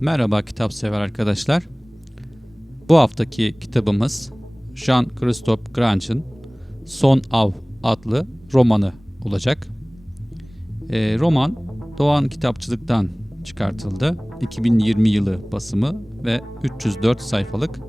Merhaba kitap sever arkadaşlar. Bu haftaki kitabımız Jean-Christophe Grange'ın Son Av adlı romanı olacak. Ee, roman Doğan Kitapçılık'tan çıkartıldı. 2020 yılı basımı ve 304 sayfalık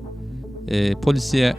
e, polisiye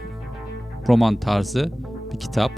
roman tarzı bir kitap.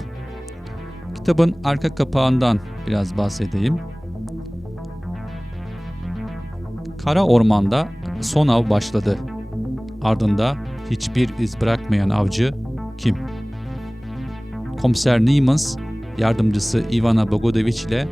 Kitabın arka kapağından biraz bahsedeyim. Kara ormanda son av başladı. Ardında hiçbir iz bırakmayan avcı kim? Komiser Niemans, yardımcısı Ivana Bogodeviç ile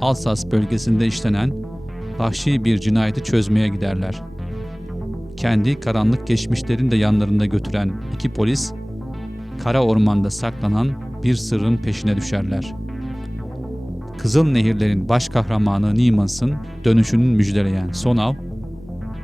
Alsas bölgesinde işlenen vahşi bir cinayeti çözmeye giderler. Kendi karanlık geçmişlerini de yanlarında götüren iki polis, kara ormanda saklanan bir sırrın peşine düşerler. Kızıl Nehirlerin baş kahramanı Niemans'ın dönüşünün müjdeleyen son av,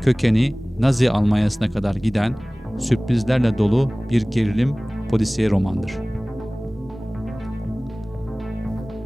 kökeni Nazi Almanyası'na kadar giden sürprizlerle dolu bir gerilim polisiye romandır.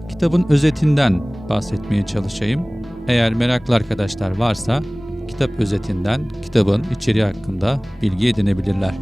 Kitabın özetinden bahsetmeye çalışayım. Eğer meraklı arkadaşlar varsa kitap özetinden kitabın içeriği hakkında bilgi edinebilirler.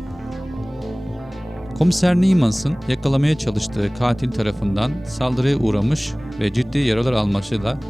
Komiser Niemans'ın yakalamaya çalıştığı katil tarafından saldırıya uğramış ve ciddi yaralar almasıyla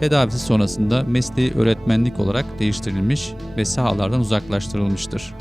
tedavisi sonrasında mesleği öğretmenlik olarak değiştirilmiş ve sahalardan uzaklaştırılmıştır.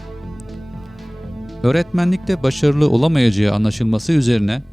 Öğretmenlikte başarılı olamayacağı anlaşılması üzerine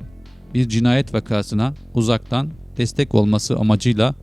bir cinayet vakasına uzaktan destek olması amacıyla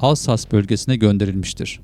Alsas bölgesine gönderilmiştir.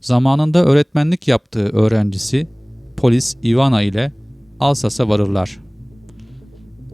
Zamanında öğretmenlik yaptığı öğrencisi polis Ivana ile Alsas'a varırlar.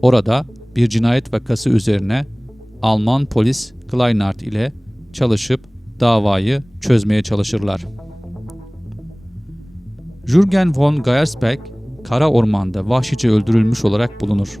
Orada bir cinayet vakası üzerine Alman polis Kleinart ile çalışıp davayı çözmeye çalışırlar. Jürgen von Geiersberg kara ormanda vahşice öldürülmüş olarak bulunur.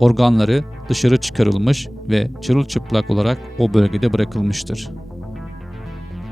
Organları dışarı çıkarılmış ve çırılçıplak olarak o bölgede bırakılmıştır.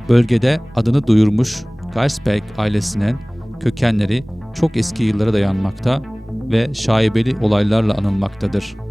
Bölgede adını duyurmuş Geiersberg ailesinin kökenleri çok eski yıllara dayanmakta ve şaibeli olaylarla anılmaktadır.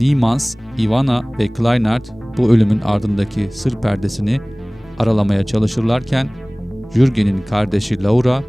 Niemans, Ivana ve Kleinert bu ölümün ardındaki sır perdesini aralamaya çalışırlarken Jürgen'in kardeşi Laura,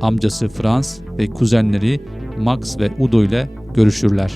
amcası Franz ve kuzenleri Max ve Udo ile görüşürler.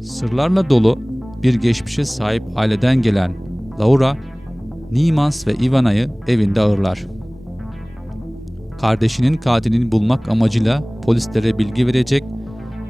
Sırlarla dolu bir geçmişe sahip aileden gelen Laura, Niemans ve Ivana'yı evinde ağırlar. Kardeşinin katilini bulmak amacıyla polislere bilgi verecek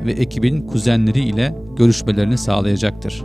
ve ekibin kuzenleri ile görüşmelerini sağlayacaktır.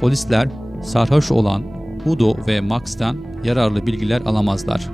Polisler sarhoş olan Udo ve Max'tan yararlı bilgiler alamazlar.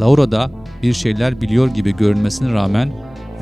Laura da bir şeyler biliyor gibi görünmesine rağmen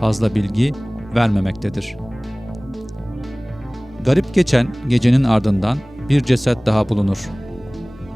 fazla bilgi vermemektedir. Garip geçen gecenin ardından bir ceset daha bulunur.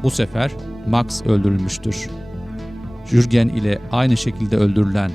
Bu sefer Max öldürülmüştür. Jürgen ile aynı şekilde öldürülen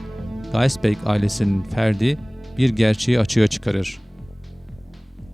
Geisbeck ailesinin ferdi bir gerçeği açığa çıkarır.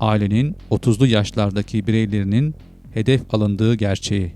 Ailenin 30'lu yaşlardaki bireylerinin hedef alındığı gerçeği.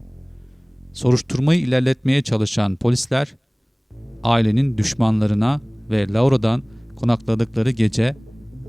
Soruşturmayı ilerletmeye çalışan polisler, ailenin düşmanlarına ve Laura'dan konakladıkları gece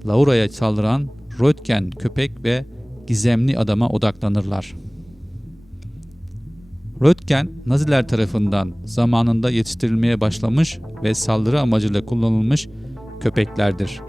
Laura'ya saldıran Röntgen köpek ve gizemli adama odaklanırlar. Röntgen, Naziler tarafından zamanında yetiştirilmeye başlamış ve saldırı amacıyla kullanılmış köpeklerdir.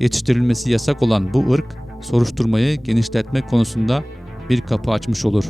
Yetiştirilmesi yasak olan bu ırk, soruşturmayı genişletme konusunda bir kapı açmış olur.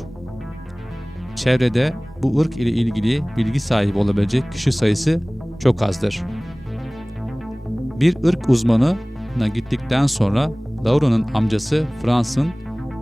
Çevrede bu ırk ile ilgili bilgi sahibi olabilecek kişi sayısı çok azdır. Bir ırk uzmanına gittikten sonra Laura'nın amcası Frans'ın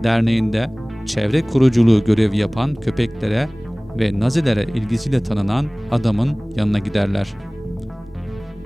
derneğinde çevre kuruculuğu görevi yapan köpeklere ve Nazilere ilgisiyle tanınan adamın yanına giderler.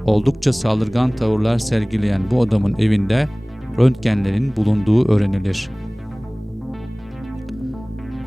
Oldukça saldırgan tavırlar sergileyen bu adamın evinde röntgenlerin bulunduğu öğrenilir.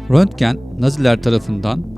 Röntgen, Naziler tarafından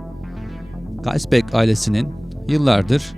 Geisbeck ailesinin yıllardır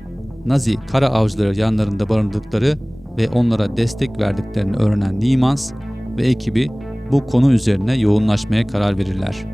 Nazi kara avcıları yanlarında barındıkları ve onlara destek verdiklerini öğrenen Niemans ve ekibi bu konu üzerine yoğunlaşmaya karar verirler.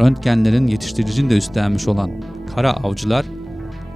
Röntgenlerin yetiştiricini de üstlenmiş olan kara avcılar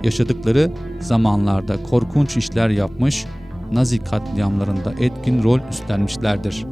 yaşadıkları zamanlarda korkunç işler yapmış, Nazi katliamlarında etkin rol üstlenmişlerdir.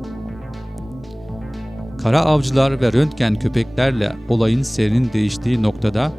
Kara avcılar ve röntgen köpeklerle olayın seyrinin değiştiği noktada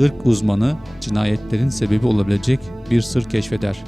ırk uzmanı cinayetlerin sebebi olabilecek bir sır keşfeder.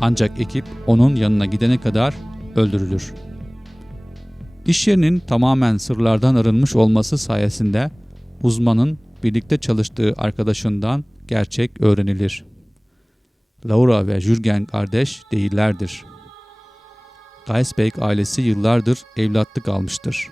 Ancak ekip onun yanına gidene kadar öldürülür. İş yerinin tamamen sırlardan arınmış olması sayesinde uzmanın birlikte çalıştığı arkadaşından gerçek öğrenilir. Laura ve Jürgen kardeş değillerdir. Geisbeck ailesi yıllardır evlatlık almıştır.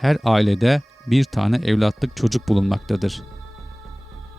Her ailede bir tane evlatlık çocuk bulunmaktadır.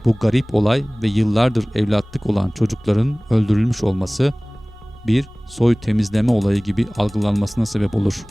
Bu garip olay ve yıllardır evlatlık olan çocukların öldürülmüş olması bir soy temizleme olayı gibi algılanmasına sebep olur.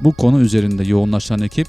Bu konu üzerinde yoğunlaşan ekip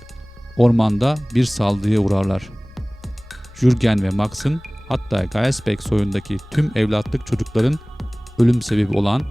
ormanda bir saldırıya uğrarlar. Jürgen ve Max'ın hatta Geisbeck soyundaki tüm evlatlık çocukların ölüm sebebi olan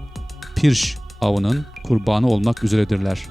Pirş avının kurbanı olmak üzeredirler.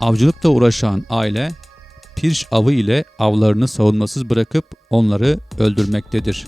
Avcılıkla uğraşan aile Pirş avı ile avlarını savunmasız bırakıp onları öldürmektedir.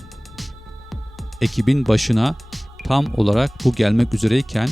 Ekibin başına tam olarak bu gelmek üzereyken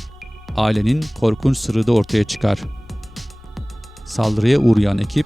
ailenin korkunç sırrı da ortaya çıkar. Saldırıya uğrayan ekip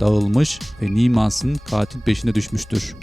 dağılmış ve Niemans'ın katil peşine düşmüştür.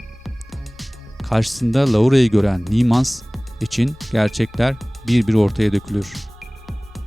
Karşısında Laura'yı gören Niemans için gerçekler bir bir ortaya dökülür.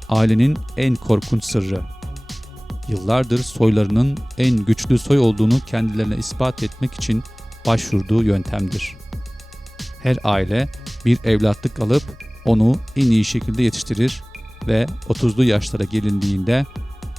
Ailenin en korkunç sırrı. Yıllardır soylarının en güçlü soy olduğunu kendilerine ispat etmek için başvurduğu yöntemdir. Her aile bir evlatlık alıp onu en iyi şekilde yetiştirir ve 30'lu yaşlara gelindiğinde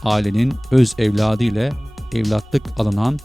ailenin öz evladı ile evlatlık alınan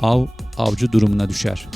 av avcı durumuna düşer.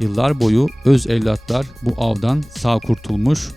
Yıllar boyu öz evlatlar bu avdan sağ kurtulmuş,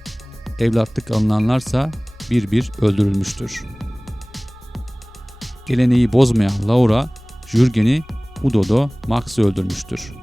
evlatlık alınanlarsa bir bir öldürülmüştür. Geleneği bozmayan Laura, Jürgen'i Udo'da Max'ı öldürmüştür.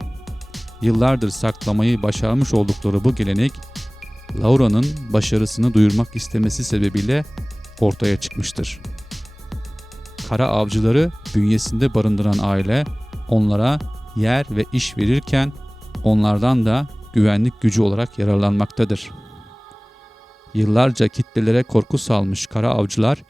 Yıllardır saklamayı başarmış oldukları bu gelenek, Laura'nın başarısını duyurmak istemesi sebebiyle ortaya çıkmıştır. Kara avcıları bünyesinde barındıran aile onlara yer ve iş verirken onlardan da güvenlik gücü olarak yararlanmaktadır. Yıllarca kitlelere korku salmış kara avcılar,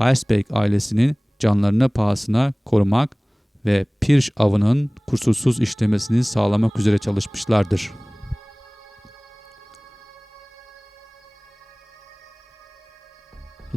Iceberg ailesinin canlarına pahasına korumak ve Pirş avının kusursuz işlemesini sağlamak üzere çalışmışlardır.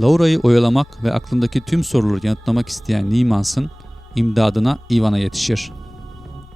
Laura'yı oyalamak ve aklındaki tüm soruları yanıtlamak isteyen Niemans'ın imdadına Ivan'a yetişir.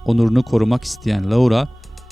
Onurunu korumak isteyen Laura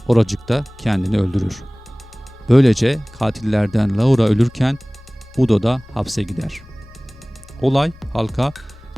oracıkta kendini öldürür. Böylece katillerden Laura ölürken Udo da hapse gider. Olay halka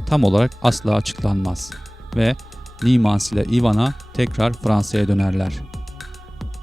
tam olarak asla açıklanmaz ve Niemans ile Ivana tekrar Fransa'ya dönerler.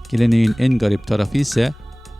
Geleneğin en garip tarafı ise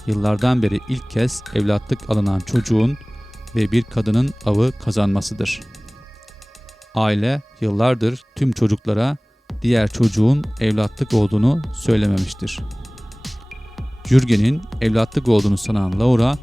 yıllardan beri ilk kez evlatlık alınan çocuğun ve bir kadının avı kazanmasıdır. Aile yıllardır tüm çocuklara diğer çocuğun evlatlık olduğunu söylememiştir. Jürgen'in evlatlık olduğunu sanan Laura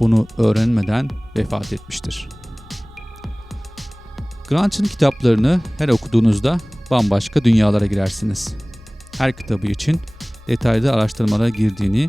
bunu öğrenmeden vefat etmiştir. Grant'ın kitaplarını her okuduğunuzda bambaşka dünyalara girersiniz. Her kitabı için detaylı araştırmalara girdiğini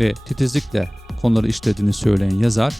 ve titizlikle konuları işlediğini söyleyen yazar,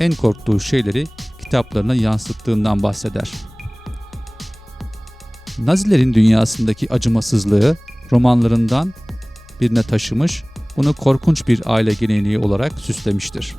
en korktuğu şeyleri kitaplarına yansıttığından bahseder. Nazilerin dünyasındaki acımasızlığı romanlarından birine taşımış, bunu korkunç bir aile geleneği olarak süslemiştir.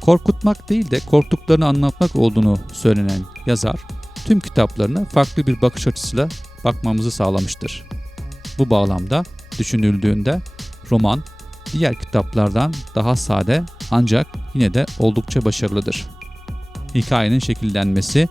Korkutmak değil de korktuklarını anlatmak olduğunu söylenen yazar, tüm kitaplarına farklı bir bakış açısıyla bakmamızı sağlamıştır. Bu bağlamda düşünüldüğünde roman diğer kitaplardan daha sade ancak yine de oldukça başarılıdır. Hikayenin şekillenmesi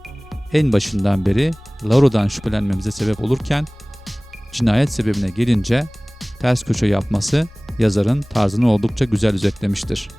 en başından beri Laura'dan şüphelenmemize sebep olurken cinayet sebebine gelince ters köşe yapması yazarın tarzını oldukça güzel özetlemiştir.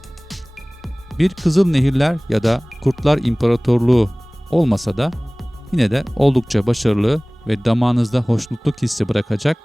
Bir Kızıl Nehirler ya da Kurtlar İmparatorluğu olmasa da yine de oldukça başarılı ve damağınızda hoşnutluk hissi bırakacak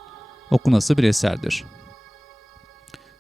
okunası bir eserdir.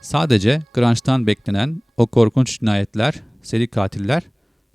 Sadece Grunge'dan beklenen o korkunç cinayetler, seri katiller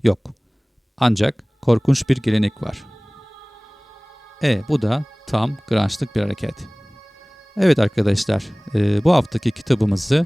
yok. Ancak korkunç bir gelenek var. E bu da tam Grunge'lık bir hareket. Evet arkadaşlar e, bu haftaki kitabımızı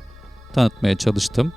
tanıtmaya çalıştım.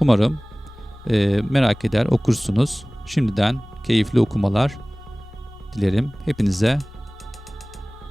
Umarım e, merak eder okursunuz. Şimdiden keyifli okumalar dilerim. Hepinize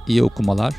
iyi okumalar,